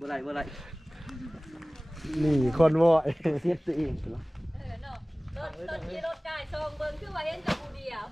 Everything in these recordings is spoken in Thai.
บ่ไรบ่ไรนี่คนว่อยเสียตัวเองเออเนาะรถรถขี่รถกายทรงเบิ่งคือว่าเห็นกับผู้เดียว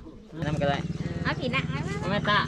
นั่นก็ได้เอาผีนะเอามาแม่ตา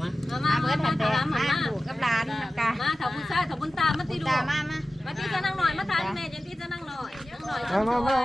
มามามาเบิดหันมาแต่ตามมามามาดูกับร้านกะมาถ้าผู้ชายถ้าบุญตามมาติดูตามมามามาที่จะนั่งหน่อยมาทานแม่ยันที่จะนั่งหน่อยนั่งหน่อยมามามา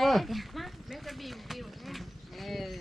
มาเออ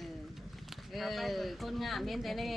เออคนงามเห็นแต่นี่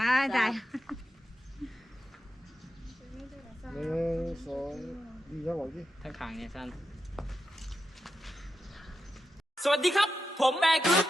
หาใจห นึ่งสองดีครับบอกที่ทั้งขางเนี่ยสั้นสวัสดีครับ ผมแบกึ๊ก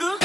กึ๊ก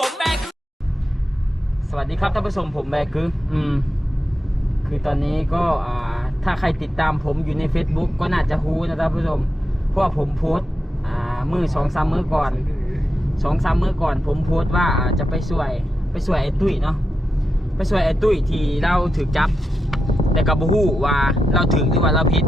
ผมแบกึ๊กสวัสดีครับท่านผู้ชมผมแบกึ๊กอืม คือตอนนี้ก็อ่าถ้าใครติดตามผมอยู่ใน Facebook ก็น่าจะรู้นะท่านผู้ชม เพราะว่าผมโพสต์อ่ามือสองสามมือก่อน สองสามมือก่อนผมโพสต์ว่าอาจะไปช่วยไปช่วยไอ้ตุ้ยเนาะไปช่วยไอ้ตุ้ยที่เราถือจับ แต่กับบูฮู้ว่าเราถึงหรือว่าเราผิด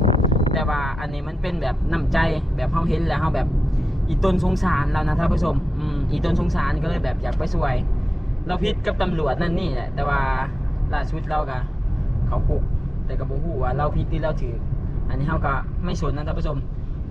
แต่ว่าอันนี้มันเป็นแบบน้ำใจแบบเขาเห็นแล้วเขาแบบอีต้นสงสารเรานะท่านผู้ชมอืมอีต้นสงสารก็เลยแบบอยากไปช่วย เราผิดกับตำรวจนั่นนี่แหละแต่ว่าล่าสุดเราก็เขาคุกแต่กับบูฮู้ว่าเราผิดที่เราถือ อันนี้เขาก็ไม่สนนะท่านผู้ชม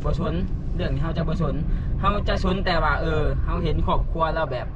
บ่สน เรื่องนี้เขาจะบ่สนเขาจะสนแต่ว่า เออเขาเห็นครอบครัวเราแบบ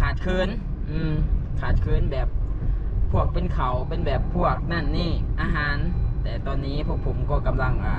ขาดเคินอืมขาดเคินแบบ พวกเป็นเขาเป็นแบบพวกนั่นนี่อาหาร แต่ตอนนี้พวกผมก็กำลังอ่า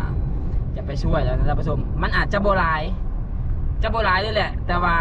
จะไปช่วยแล้วนะท่านผู้ชมมันอาจจะโบรายจะโบรายด้วยแหละ แต่ว่า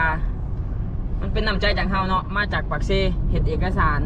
มันเป็นน้ำใจจากเฮาเนาะมาจากปักเซเห็นเอกสาร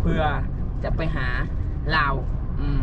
เพื่อจะไปหาลาว อืม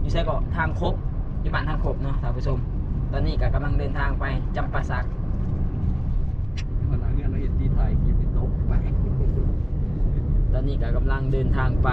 อยู่ใช่ก็ทางครบอยู่บ้านทางครบเนาะท่านผู้ชม ตอนนี้ก็กำลังเดินทางไปจำปาสักวันหลังเนี่ยเราเห็นที่ถ่ายคลิปที่โต๊ะไปตอนนี้ก็กำลังเดินทางไป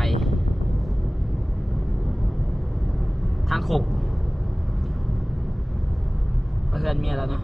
ทางขบไปเพื่อนเมียแล้วเนาะ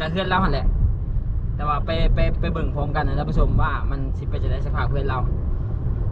การเพื่อนเราหันแหละ แต่ว่าไปไปไปเบิ่งพร้อมกันนะท่านผู้ชมว่ามันสิไปจะได้สภาพเพื่อนเรา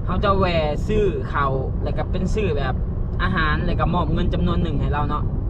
เขาจะแหวซื้อเขาวแล้วก็เป็นซื้อแบบอาหารแล้วก็มอบเงินจำนวนหนึ่งให้เราเนาะอืม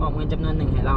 มอบเงินจำนวนหนึ่งให้เรา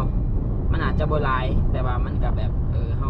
มันอาจจะโบหลายแต่ว่ามันก็แบบเออเขา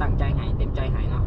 ตั้งใจให้เต็มใจให้เนาะ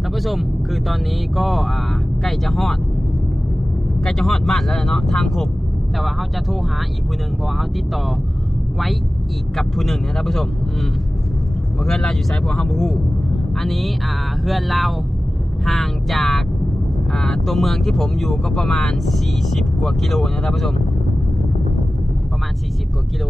ท่านผู้ชมคือตอนนี้ก็อ่าใกล้จะฮอดใกล้จะฮอดบ้านแล้วเนาะทางครบแต่ว่าเขาจะโทรหาอีกผู้หนึ่งพราะว่าเขาติดต่อไว้อีกกับผู้หนึ่งนะท่านผู้ชม อืมเพื่อนเราอยู่ไซพวกเขาบูฮู้อันนี้อ่าเพื่อนเราห่างจากอ่าตัวเมืองที่ผมอยู่ก็ประมาณ 40 กว่ากิโลนะท่านผู้ชม ประมาณ 40 กว่ากิโล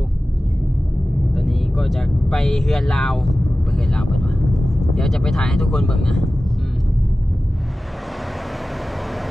ตอนนี้ก็จะไปเฮือนลาวไปเฮือนลาวเปิดว่าเดี๋ยวจะไปถ่ายให้ทุกคนเบิ่งนะ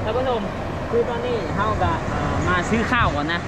ท่านผู้ชมคือตอนนี้เฮากับมาซื้อข้าวก่อนนะ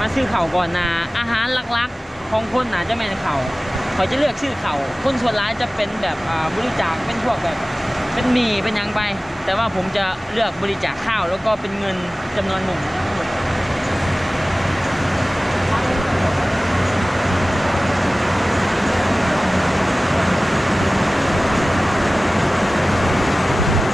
มาซื้อข้าวก่อนนะ อาหารหลักๆ ของคนน่าจะไม่นข้าวเขาจะเลือกซื้อข้าวคนส่วนร้ายจะเป็นแบบบริจาคเป็นพวกแบบเป็นหมี่เป็นยังไป แต่ว่าผมจะเลือกบริจาคข้าวแล้วก็เป็นเงินจำนวนหนึ่งทั้งหมด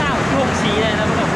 ข้าวช่วงสีเลยนะผู้ชม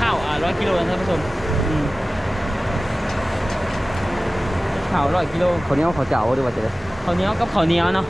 ข้าวอ่าร้อยกิโลนะท่านผู้ชมอืมข้าว ร้อยกิโลคนนี้เขาเจ้าดีกว่าจะได้ข้าวเหนียวกับข้าวเหนียวเนาะ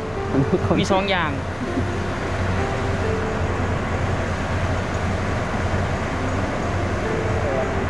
มีสองอย่าง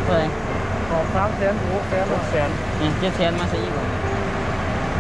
เท่าไหร่สองสามแสนหกแสนหกแสนเนี่ยเจ็ดแสนมาซะอีกว่า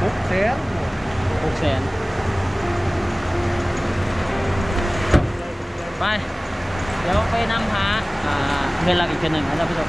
หกแสนหกแสนไป เดี๋ยวไปนำหาอ่าเพื่อนเราอีกคนหนึ่งนะท่านผู้ชม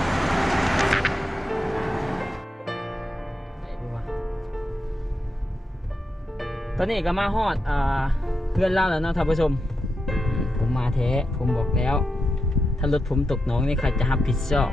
ตอนนี้ก็มาฮอดอ่าเพื่อนเล่าแล้วเนาะท่านผู้ชม ผมมาแท้ ผมบอกแล้ว ถ้ารถผมตกหน้องนี่ใครจะรับผิดชอบ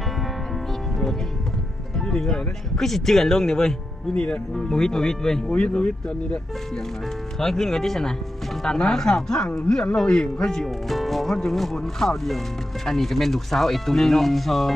นี่ดีเลยนะคือสิเจือนลงเนี่ยเว้ยวินี่แหละบุวิดบุวิดเว้ยบุวิดบุวิดตอนนี้แหละเสียงมาถอยขึ้นกับที่ชนะน้ำตาลน้าข่าวทางเพื่อนเราเองเขาสิออกออกเขาจึงว่าคนข้าวเดียว อันนี้ก็เป็นลูกสาวไอ้ตุ้ยหนึ่งเนาะสอง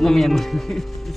โมเมน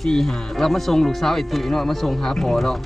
สี่ห้าเรามาส่งลูกสาวไอ้ตุ้ยเนาะมาส่งหาพอเนาะ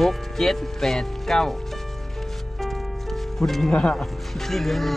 หกเจ็ดแปดเก้าคุณงาที่เหลือนี่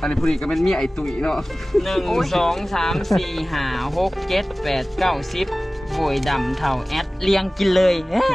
อันนี้พอดีก็เป็นเมียไอ้ตุ้ยเนาะหนึ่งสองสามสี่ห้าหกเจ็ดแปดเก้าสิบโวยดำเท่าแอดเลี้ยงกินเลยเอ๊ะ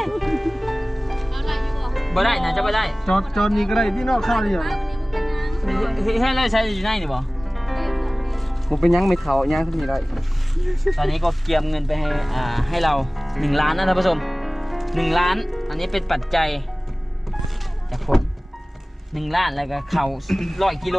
เอาอะไรอยู่บ่บ่ได้นะจะบ่ได้จอดจอดนี่ก็ได้ที่นอกข้าวเดียวป้าวันนี้มันเป็นยังเฮ้ยให้เราใช้อยู่ในนี่บ่ผมเป็นหยังไม่เท่าหยังทั้งนี้ได้ตอนนี้ก็เกียมเงินไปให้อ่าให้เราหนึ่งล้านนะท่านผู้ชม หนึ่งล้าน อันนี้เป็นปัจจัย จากผมหนึ่งล้านแล้วก็เข่าร้อยกิโล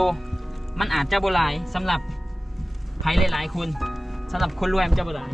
มันอาจจะโบหลายสำหรับไพ่หลายๆคนสำหรับคนรวยมันจะโบหลาย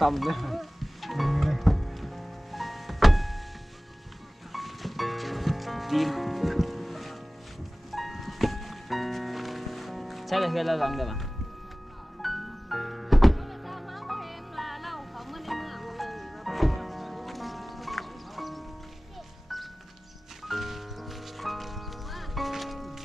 ต่ำเนี่ยดีใช่เลยเพื่อนเราลองเดี๋ยวมา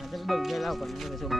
จจะไปเบิ่งเพื่อนเราก่อนนะท่านผู้ชม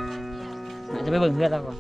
อาจจะไปเบิ่งเพื่อนเราก่อน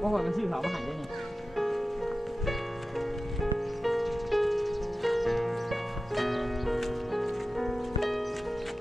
ว่าคนมันชื่อเขามาหายได้นี่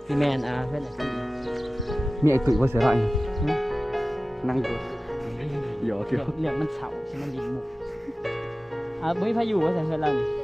พี่แมนอ่าเพื่อนอะพี่เมียไอ้ตุ้ยว่าเสียไรหืม นั่งอยู่หยอกเหลืเกี่ยอวงเหลืองมันเฉาใช่ไหมนดินหมุกอ่าบุ้ยพายุว่าใส่เพื่อนเรานี่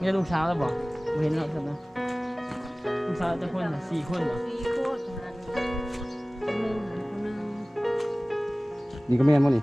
มีแต่ลูกสาวแล้วบอกบ่เห็นเราใช่ไหมลูกสาวจะคนน่ะสี่คนเหรอสี่โคตรหันคนหนึ่งหันคนหนึ่งนี่ก็แม่นมั้งนี่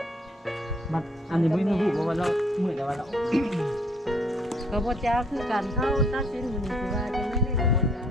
บัดอันนี้บุ้ยพายุว่าวันเราเหมือนแต่ว่าเราก็บ่จ้าคือกันเข้าตัดสินอยู่นี่สิว่าจะไม่ได้กับบ่จ้า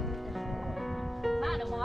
มาเด้อหมอ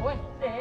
โอ้ยเจ๊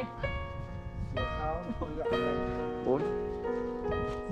โอ้ย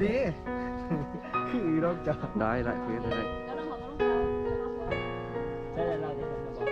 ดีคือเราจะได้ได้คุยกันได้ได้แล้วน้องหมอก็ต้องเอาวเราจะทำบอ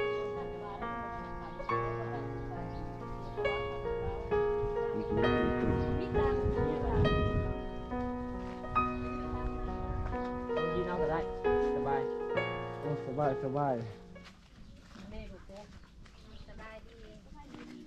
นี่คือมียไอ้ตุ้ยมีตังค์นี่อะไรเอากินเอาก็ได้สบายโอ้สบายสบาย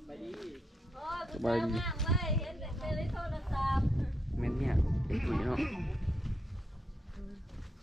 ไปดีโอ้ยผู้สาวงามเว้ยเห็นแต่ในโทรศัพท์แม่นเมีย ไอ้ตุ้ยเนาะ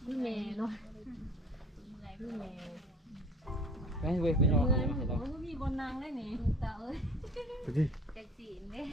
นี่แม่เนาะนี่แม่ไปเว้ยไปนอนเงินมันก็มีบนนางได้นี่ตาเอ้ยไปดิจักสีนเด้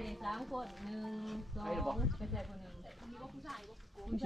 มีสามคนหนึ่งสองไปใส่คนหนึ่ง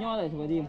ย่อเลยถูกไหมดิม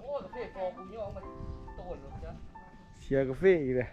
โอ้ยเฟ่ฟอกูย่อมันโตนหรอจ๊ะเชียร์กาแฟอีกเลย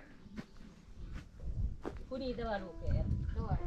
ผู้นี้แต่ว่าลูกแฝดด้วย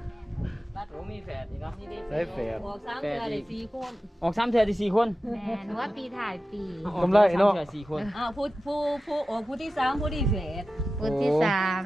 บัดโอ้มีแฝดอีกเนาะนี่ได้ใช้แฝด บอกสามเดือนได้สี่คนออกสามเทือที่สี่คนแม่หนูว่าปีถ่ายปีกำไรเนาะสมทื่อสี่คน อ้าวผู้ผู้ผู้โอ้ผู้ที่สามผู้ที่แฝดผู้ที่สาม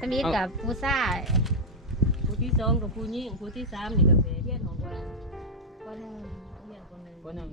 สมิธกับผู้ซ่าผู้ที่สองกับผู้ยิ่งผู้ที่สามนี่ก็แฝดเทียนของวันคนหนึ่งเรียนคนหนึ่งคนหนึ่ง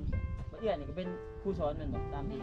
มาเอื้อนนี่ก็เป็นผู้สอนเหมือนบอกตามที่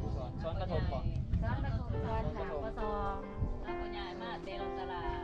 ผู้สอนสอนกระทบก่อน ซ้อนประทงซ้อนหาประซองแล้วก็ย้ายมาเตลตลาด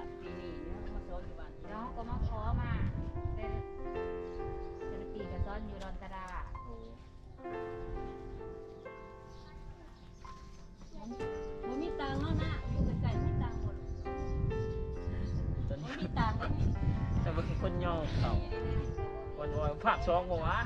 สองบอกว่า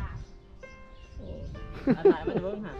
อันไหนมันเบิ้งฮะ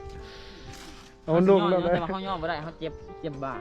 เอามันลงแล้วแต่นะว่าเขาย่อไม่ได้เขาเจ็บเจ็บบ่า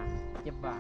เจ็บบ่า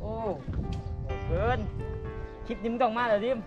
โอ้เกินคลิปนี้มึงต้องมาเลยดิม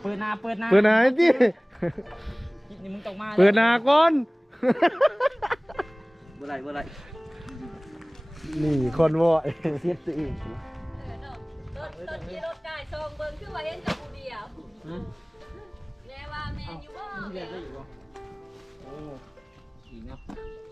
เปิดหน้าเปิดหน้าเปิดหนาดิคลิปนี้มึงต้องมาลยเปิดหนาก่อนเมื่อไรเมื่อไรนี่คนวอยเสียตัวเองเออเนาะ รถรถขี่รถกายซองเบิ่งคือว่าเห็นแต่ผู้เดียวฮะแม่ว่าแม่อยู่บ่เรีแม่ยกได้อยู่บ่โอ้อีกเนาะ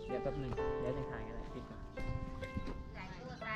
เดี๋ยวแป๊บหนึงเดี๋ยวจะถ่ายกันเลยปิดก่อนใส่ตัวใส่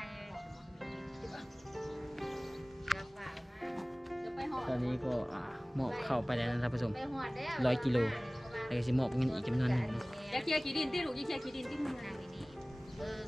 กระเป๋ามาจะไปหอดตอนนี้ก็อ่าหมอบเข้าไปแล้วนะท่านผู้ชม ไปหอดแล้วร้อยกิโลเพราะว่าแล้วก็สิมอบเงินอีกจำนวนหนึงเนาะอย่าเคลียร์ขี้ดินที่ลูกอย่าเคลียร์ขี้ดินที่มึง นั่งดีๆเบิ่ง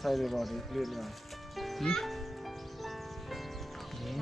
ใช่เลยบอกดิเลื่อนมาหึเอ๊ะ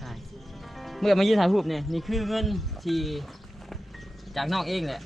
ถ่ายเมื่อมายืนถ่ายรูปเนี่ยนี่คือเงินที่จากน้องเองแหละ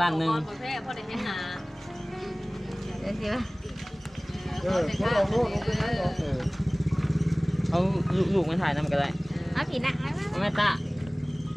ล้านหนึ่งพอแพ้พอได้เห็นหน้าเดี๋ยวสิว่าเออพวกเราโน่นลงไปนั่งหรอกเออ เอาลูกลูกมาถ่ายนำก็ได้เอาผีนะมาเอาแม่ตา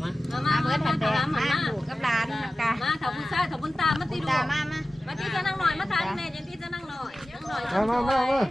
มามามามาเบิเบิดดหัหันนแต่ตามามาปู่กับหลานกะมาถ้าบุญซ่าถ้าบุญตามมาตีดูตามามามาตีจะนั่งหน่อยมาทานแม่ยังตีจะนั่งหน่อยนั่งหน่อยมามามามา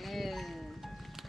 เออ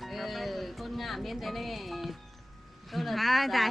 เออคนงามเน้นแต่แน่มาจ่าย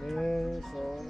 หนึ่งสอง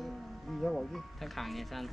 ดีแล้วบอกดิทั้งขางเนี่ยสั้น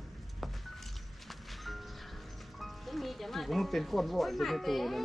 มีจะมาผมเป็นก้นว่อยเป็นในตัวนั่น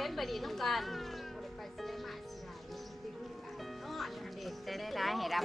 เล่นไปดีต้องการ ได้ายให้ร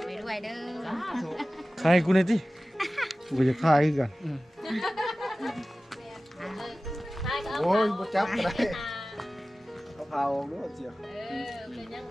กูหน่อยสิกูจะขายคืกัน โอ้ยบ่จับก็ได้เขาพาออกด้วยเสียว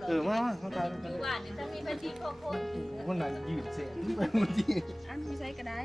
เออมามามาตายด้ยกันหวานนี่ถ้ามีพันธุ์พอคนโอ้โหหนยืดเสียงไปหมดที่อันมีไซก็ได้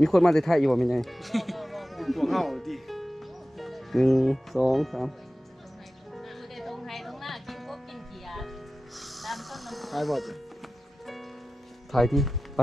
มีคนมาแต่ายอยู่บ่แม่นไงตัวเฮาดิสามามต้นน้ำทายบอดถ่ายที่ไป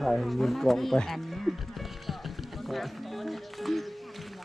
ถ่ายเงินกองไปกันนะ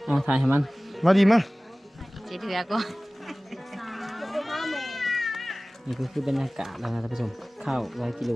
เอาถ่ายให้มัน มาดีมาสิเถือก็นี่ก็คือบรรยากาศแล้วนะท่านผู้ชมข้าวร้อยกิโล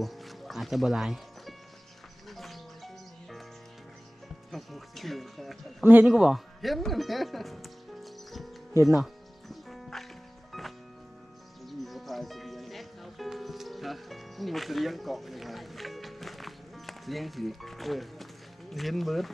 อาจจะบ่หลายเอาไม่เห็นนี่กูบอกเห็นนั่นแหละเห็นเนาะ มันเสียงเกาะนี่ครับเลี้ยงสิเออเห็นเบิร์ด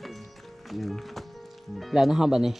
หนึ่งแล้วนะครับบัดนี้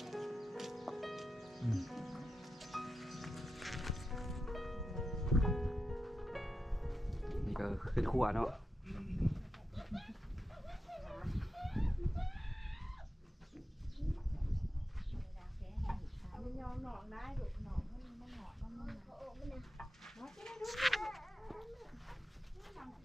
นี่ก็ขึ้นขัวเนาะ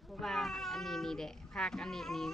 เพราะว่าอั นนี้นี่แหละภาคอันนี้นี่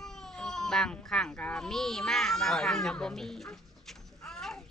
บางครั้งก็มีมาบางครั้งก็บ่มี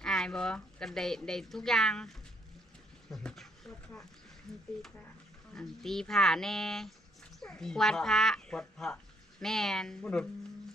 อายบ่ก็ได้ได้ทุกอย่างอันตีผ้าแน่กวาดผ้ากวาดผ้าแม่นมนุษย์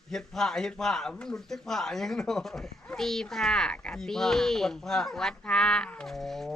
เฮ็ดผ้าเฮ็ดผ้ามนุษย์เฮ็ดผ้าหยังเนาะตีผ้ากะตีตีผ้ากวาดผ้ากวาดผ้าโอ้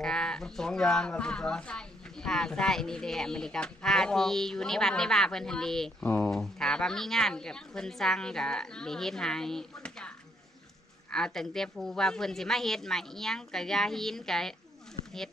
กะมันสองอย่างอะสิจ๊ะ ผ้าใส่นี่แหละมันนี่กับผ้าที่อยู่ในวัดในบ้านเพิ่นหั่นเดีอ๋อถ้าว่ามีงานกับเพิ่นสั่งก็ได้เฮ็ดให้เอาตั้งแต่ผู้ว่าเพิ่นสิมาเฮ็ดใหม่อิหยังก็ยาหินก็เฮ็ด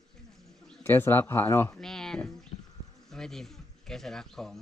แกะสลักผ้าเนาะ แม่นไม่ดีแกสลักของ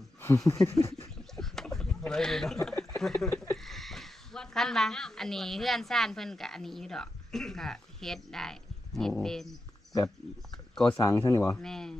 อะไรเลยเนาะคันว่าอันนี้เฮือนซ่านเพิ่นก็อันนี้อยู่ดอกก็เฮ็ดได้เฮ็ดเป็นแบบ ก่อสร้างใช่ไหมบ่แม่น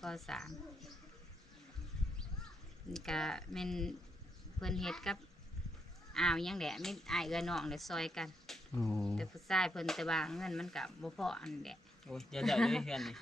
ข้อสามนี่ก็แม่นเพิ่นเฮ็ดกับอ้าวหยังแหละไม่อายเอื้อน้องเด้ซอยกัน โอ้แต่ผู้ชายเพิ่นแต่ว่าเงินมันก็บ่พออันแหละโอ้ยเดี๋ยวเดี๋ยวเดี๋ยวเพื่อนนี่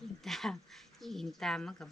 ยิงตามยิงตามมันก็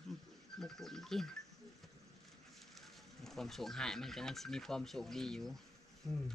บ่คุ้มกินมีความสูงหายมันก็น่าจะมีความสูงดีอยู่อืม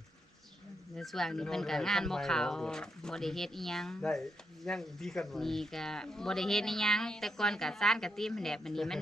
ในส่วนนี้เพิ่นก็งานบ่เข้าบ่ได้เฮ็ดอีหยังได้ยังที่กันไว้นี่ก็บ่ได้เฮ็ดอีหยังแต่ก่อนก็ซ่านก็ตีมแผนกบัดนี้มัน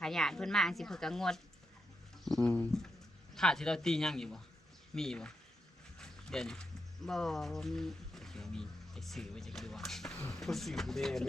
ขยานเพิ่นมาจังซี่เพิ่นก็งดอืมถาดที่เราตียังอยู่บ่มีบ่เดี๋ยวนี้บ่บ่มีเดี๋ยวมีไปสื่อไปจากดูว่าผู้สิวเด่น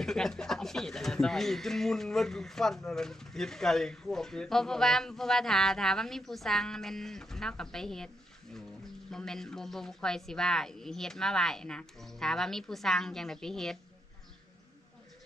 เอามีดอันนั้นซอยนี่จนมุนมันฟันอะไรเฮ็ดไก่คั่วเป็ดเพราะเพราะว่าเพราะว่าถ้าถ้าว่ามีผู้สั่งแม่นเราก็ไปเฮ็ดอยู่ บ่แม่นบ่บ่บ่ค่อยสิว่าเฮ็ดมาไว้นะถ้าว่ามีผู้สั่งจังได๋ไปเฮ็ด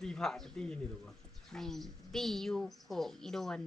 ตีผ้าจะตีนี่หรอวะแม่นตีอยู่โขกอีโดน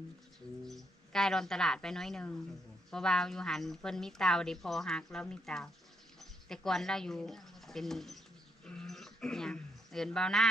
อืมใกล้รอนตลาดไปหน้อยหนึงเพราะว่าอยู่หันเพิ่นมีเตาได้พอหักแล้วมีเตาแต่ก่อนเราอยู่เป็นหยังเอิ้นเบาหน้า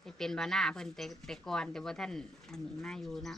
ไปเป็นเบาหน้าเพิ่นแต่แต่ก่อนแต่ว่าท่านอันนี้มาอยู่นะ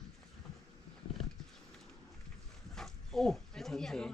โอ้ไปถึงเฉย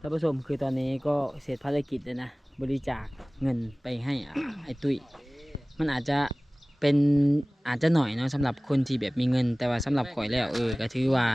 ท่านผู้ชมคือตอนนี้ก็เสร็จภารกิจแล้วนะ บริจาคเงินไปให้อะไอ้ตุ้ยมันอาจจะเป็นอาจจะหน่อยเนาะสำหรับคนที่แบบมีเงิน แต่ว่าสำหรับข่อยแล้วเออก็ถือว่า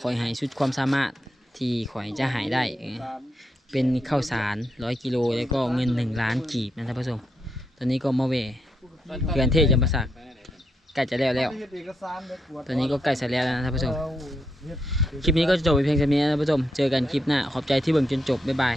ข่อยให้สุดความสามารถที่ข่อยจะหายได้เออเป็นข้าวสารร้อยกิโลแล้วก็เงินหนึ่งล้านกีบนะท่านผู้ชมตอนนี้ก็มาเวเพื่อนเทศจำปาสัก ใกล้จะแล้วแล้วเฮ็ดเอกสารเด้กวดตอนนี้ก็ใกล้เสร็จแล้วนะท่านผู้ชมเอาเฮ็ดคลิปนี้ก็จะจบไปเพียงเท่านี้นะท่านผู้ชม เจอกันคลิปหน้า ขอบใจที่เบิ่งจนจบ บ๊ายบาย